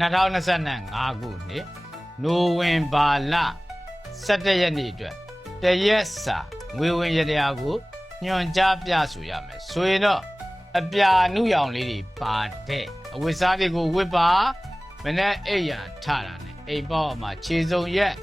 2025ခုနှစ်နိုဝင်ဘာလ17ရက်နေ့အတွက်တရက်စာငွေဝင်ရတရားကိုညွှန်ကြားပြဆိုရမယ်ဆိုရင်တော့အပြာနုရောင်လေးတွေပါတဲ့အဝတ်စားတွေကိုဝတ်ပါမနေ့အိပ်ရထတာနဲ့အိမ်ပေါက်မှာခြေစုံရက်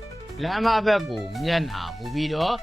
လမ်းမဘက်ကိုမျက်နှာမူပြီးတော့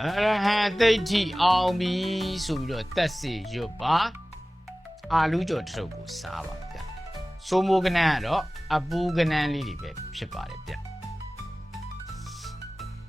အရဟံသိဋ္ဌိအောင်ပြီဆိုပြီးတော့တက်စီရွတ်ပါအာလူကျော်တစ်ထုပ်ကိုစားပါဗျ စိုးမိုးကနန်းကတော့အပူကနန်းလေးတွေပဲဖြစ်ပါတယ်ဗျ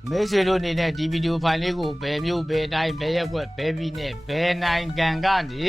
မိတ်ဆွေတို့အနေနဲ့ဒီဗီဒီယိုဖိုင်လေးကိုဘယ်မျိုးဘယ်တိုင်းဘယ်ရက်ွက်ဘယ်ပြည်နဲ့ဘယ်နိုင်ငံကနေ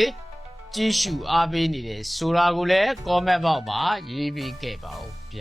ကြည့်ရှုအားပေးနေတယ်ဆိုတာကိုလည်း comment box မှာရေးပေးခဲ့ပါဦးဗျ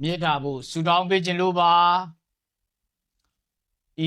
မြေတာဖို့ဆူတောင်းပေးခြင်းလို့ပါ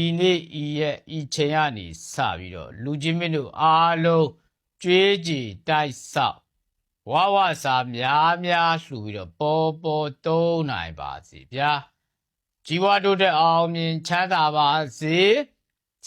ဤနေ့ဤရက်ဤချိန်ကနေစပြီးတော့လူချင်းမင်းတို့အားလုံးကြွေးကြည်တိုက်ဆောက် ဝဝစာများများလှူပြီးတော့ပေါ်ပေါ်သုံးနိုင်ပါစီဗျာជីវတိုးတက်အောင်မြင်ချမ်းသာပါစေ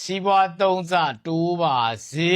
စီးပွားသုံးစတိုးပါစေ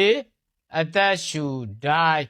အသက်ရှူတိုင်း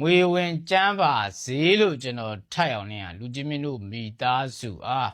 ငွေဝင်ကျန်းပါစေလို့ကျွန်တော်ထိုက်အောင်နေရလူချင်းမင်းတို့မိသားစုအား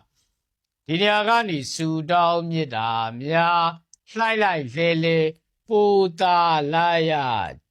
ဒီနေရာကနေစူတောင်းမြစ်တာများလှိုက်လိုက်လဲလဲပူတာလာရ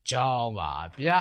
ကြောင်းပါဗျာ